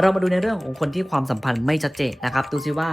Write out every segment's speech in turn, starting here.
เรามาดูในเรื่องของคนที่ความสัมพันธ์ไม่ชัดเจนนะครับ ดูซิว่า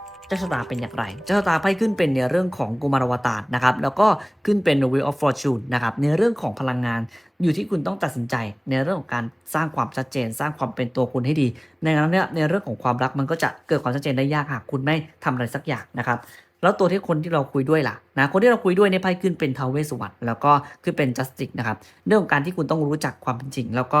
เจ้าชะตาเป็นอย่างไร เจ้าชะตาไพ่ขึ้นเป็นในเรื่องของกุมารวตารนะครับ แล้วก็ขึ้นเป็น The Wheel of Fortune นะครับ ในเรื่องของพลังงาน อยู่ที่คุณต้องตัดสินใจ ในเรื่องของการสร้างความชัดเจน สร้างความเป็นตัวคุณให้ดี ในนั้นเนี่ยในเรื่องของความรักมันก็จะเกิดความชัดเจนได้ยากหากคุณไม่ทำอะไรสักอย่างนะครับ แล้วตัวที่คนที่เราคุยด้วยล่ะนะคนที่เราคุยด้วยในไพ่ขึ้นเป็นทาวเวสสุวรรณแล้วก็ขึ้นเป็นจัสติกนะครับเรื่องของการที่คุณต้องรู้จักความเป็นจริง แล้วก็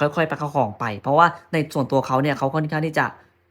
ค่อยๆประคับประคองไป เพราะว่าในส่วนตัวเขาเนี่ยเขาค่อนข้างที่จะ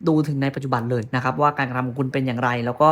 ดูถึงในปัจจุบันเลยนะครับว่าการกระทำของคุณเป็นอย่างไร แล้วก็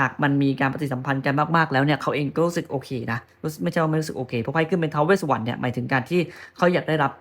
หากมันมีการปฏิสัมพันธ์กันมากๆแล้วเนี่ยเขาเองก็รู้สึกโอเคนะรู้สึกไม่ใช่ว่าไม่รู้สึกโอเคเพราะไพ่ขึ้นเป็นทาวเวสสุวรรณเนี่ยหมายถึงการที่เขาอยากได้รับ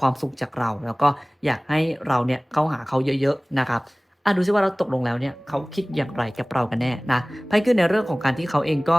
ความสุขจากเรา แล้วก็อยากให้เราเนี่ยเข้าหาเขาเยอะๆนะครับ อะดูซิว่าเราตกลงแล้วเนี่ยเขาคิดอย่างไรกับเรากันแน่นะไพ่ขึ้นในเรื่องของการที่เขาเองก็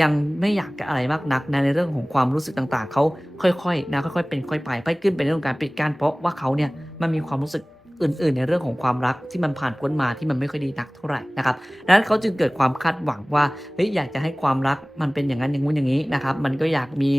ยังไม่อยากอะไรมากนักนะในเรื่องของความรู้สึกต่างๆเขาค่อยๆนะค่อยๆเป็นค่อยไปไพ่ขึ้นเป็นเรื่องของการปิดการเพราะว่าเขาเนี่ยมันมีความรู้สึก อื่น ๆ ในเรื่องของความรักที่มันผ่านพ้นมาที่มันไม่ค่อยดีนักเท่าไหร่นะครับดังนั้นเขาจึงเกิดความคาดหวังว่าเฮ้ยอยากจะให้ความรักมันเป็นอย่างนั้นอย่างงู้นอย่างนี้นะครับมันก็อยากมี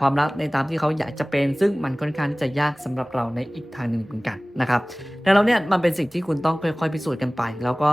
ความรักในตามที่เขาอยากจะเป็น ซึ่งมันค่อนข้างที่จะยากสำหรับเราในอีกทางหนึ่งเหมือนกันนะครับแต่เราเนี่ยมันเป็นสิ่งที่คุณต้องค่อย ๆ พิสูจน์กันไป แล้วก็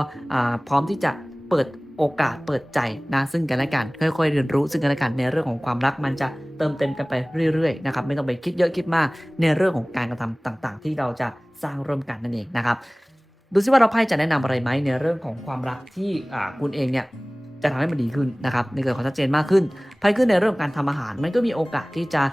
พร้อมที่จะเปิด โอกาสเปิดใจนะซึ่งกันและกันค่อยๆเรียนรู้ซึ่งกันและกันในเรื่องของความรักมันจะเติมเต็มกันไปเรื่อยๆนะครับไม่ต้องไปคิดเยอะคิดมากในเรื่องของการกระทำต่างๆ ที่เราจะสร้างร่วมกันนั่นเองนะครับดูซิว่าเราไพ่จะแนะนำอะไรไหมในเรื่องของความรักที่คุณเองเนี่ย จะทำให้มันดีขึ้นนะครับในเกิดความชัดเจนมากขึ้นภายขึ้นในเรื่องของการทำอาหาร มันก็มีโอกาสที่จะ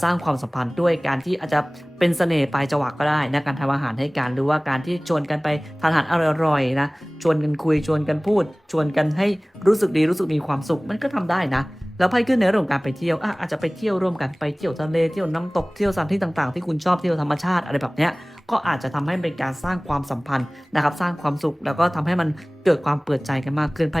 สร้างความสัมพันธ์ด้วยการที่อาจจะเป็นเสน่ห์ปลายจวักก็ได้นะการทำอาหารให้กันหรือว่าการที่ชวนกันไปทานอาหารอร่อยๆนะชวนกันคุยชวนกันพูด ชวนกันให้รู้สึกดีรู้สึกมีความสุขมันก็ทำได้นะ แล้วไพ่ขึ้นในเรื่องของการไปเที่ยวอะอาจจะไปเที่ยวร่วมกันไปเที่ยวทะเลเที่ยวน้ำตกเที่ยวสถานที่ต่างๆ ที่คุณชอบเที่ยวธรรมชาติอะไรแบบเนี้ยก็อาจจะทำให้เป็นการสร้างความสัมพันธ์นะครับสร้างความสุขแล้วก็ทำให้มันเกิดความเปิดใจกันมากขึ้นไพ่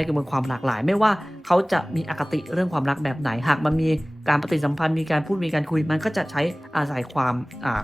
กระบวนความหลากหลาย ไม่ว่าเขาจะมีอคติเรื่องความรักแบบไหนหากมันมีการปฏิสัมพันธ์มีการพูดมีการคุยมันก็จะใช้อาศัยความ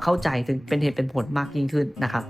เข้าใจถึงเป็นเหตุเป็นผลมากยิ่งขึ้นนะครับ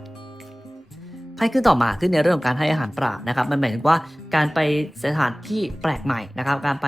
ไพ่ขึ้นต่อมาขึ้นในเรื่องของการให้อาหารปลานะครับ มันหมายถึงว่าการไปสถานที่แปลกใหม่นะครับ การไป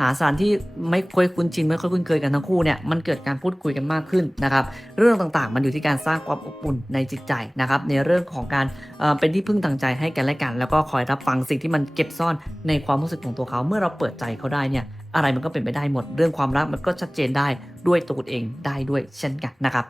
หาสถานที่ไม่ค่อยคุ้นชินไม่ค่อยคุ้นเคยกันทั้งคู่เนี่ยมันเกิดการพูดคุยกันมากขึ้นนะครับเรื่องต่างๆ มันอยู่ที่การสร้างความอบอุ่นในจิตใจนะครับในเรื่องของการเเป็นที่พึ่งทางใจให้กันและกัน แล้วก็คอยรับฟังสิ่งที่มันเก็บซ่อนในความรู้สึกของตัวเขาเมื่อเราเปิดใจเขาได้เนี่ยอะไรมันก็เป็นไปได้หมด เรื่องความรักมันก็ชัดเจนได้ด้วยตัวเองได้ด้วยเช่นกันนะครับ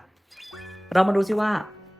เรามาดูซิว่า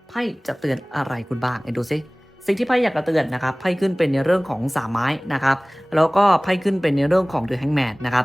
ไพ่จะเตือนอะไรคุณบ้างเอ็นดูซิ สิ่งที่ไพ่อยากจะเตือนนะครับไพ่ขึ้นเป็นในเรื่องของสามไม้นะครับแล้วก็ไพ่ขึ้นเป็นในเรื่องของเดอะแฮงแมนนะครับ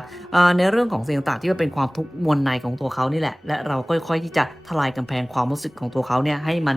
ในเรื่องของสิ่งต่างๆที่มันเป็นความทุกข์มวลในของตัวเขานี่แหละ และเราค่อยๆที่จะทลายกำแพงความรู้สึกของตัวเขาเนี่ยให้มัน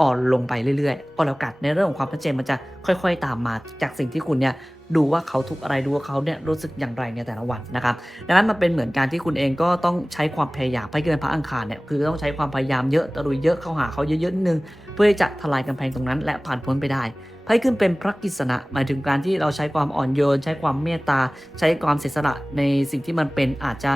อ่อนลงไปเรื่อยๆก็แล้วกันในเรื่องของความชัดเจนมันจะค่อย ๆ ตามมาจากสิ่งที่คุณเนี่ย ดูว่าเขาทุกอะไรดูว่าเขาเนี่ยรู้สึกอย่างไรในแต่ละวันนะครับดังนั้นมันเป็นเหมือนการที่คุณเองก็ต้องใช้ความพยายามไปเกินพระอังคารเนี่ยคือต้องใช้ความพยายามเยอะตะลุยเยอะเข้าหาเขาเยอะๆนึงเพื่อจะทลายกำแพงตรงนั้น และผ่านพ้นไปได้ ไพ่ขึ้นเป็นพระกฤษณะหมายถึงการที่เราใช้ความอ่อนโยน ใช้ความเมตตา ใช้ความเสียสละในสิ่งที่มันเป็นอาจจะ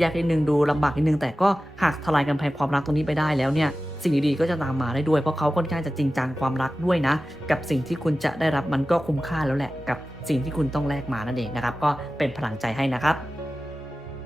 ยากนิดนึงดูลำบากนิดนึง แต่ก็หากทลายกำแพงความรักตรงนี้ไปได้แล้วเนี่ยสิ่งดีๆก็จะตามมาได้ด้วยเพราะเขาค่อนข้างจะจริงจังความรักด้วยนะ กับสิ่งที่คุณจะได้รับมันก็คุ้มค่าแล้วแหละ กับสิ่งที่คุณต้องแลกมานั่นเองนะครับ ก็เป็นพลังใจให้นะครับ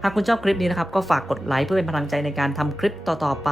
หากคุณชอบคลิปนี้นะครับก็ฝากกดไลค์เพื่อเป็นพลังใจในการทำคลิปต่อๆไป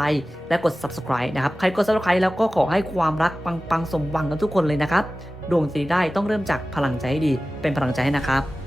และกด subscribe นะครับใครกด subscribe แล้วก็ขอให้ความรักปังๆสมหวังกันทุกคนเลยนะครับดวงสีได้ต้องเริ่มจากพลังใจให้ดีเป็นพลังใจให้นะครับ